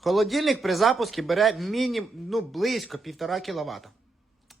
Холодильник при запуску бере мінімум ну, близько 1,5 кВт.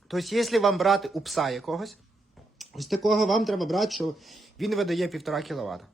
Тобто, якщо вам брати у пса якогось, ось такого вам треба брати, що він видає 1,5 кВт.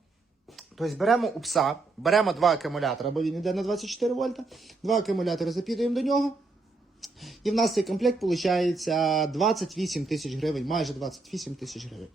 Тобто беремо у пса, беремо два акумулятори, бо він йде на 24 вольта. Два акумулятори запітуємо до нього. І в нас цей комплект виходить 28 тисяч гривень, майже 28 тисяч гривень.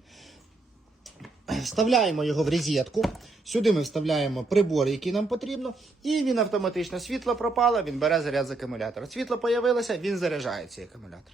Вставляємо його в розетку. Сюди ми вставляємо прибор, який нам потрібно, і він автоматично світло пропало, він бере заряд з акумулятора. Світло появилося, він заряджає цей акумулятор.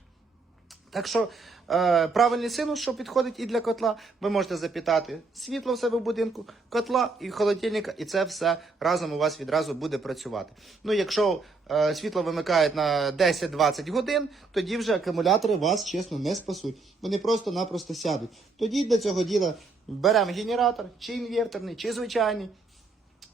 Так що е, правильний синус, що підходить і для котла, ви можете запітати світло в себе в будинку, котла і холодильника, і це все разом у вас відразу буде працювати. Ну, якщо е, світло вимикають на 10-20 годин, тоді вже акумулятори вас чесно не спасуть. Вони просто-напросто сядуть. Тоді для цього діла беремо генератор, чи інверторний, чи звичайний.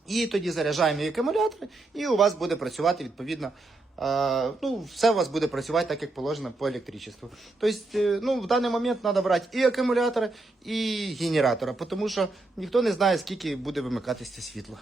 І тоді заряджаємо і акумулятори, і у вас буде працювати відповідно. е, ну, все у вас буде працювати так, як положено по електричеству. Тобто, е, ну, в даний момент треба брати і акумулятори, і генератора, тому що ніхто не знає, скільки буде вимикатися світло.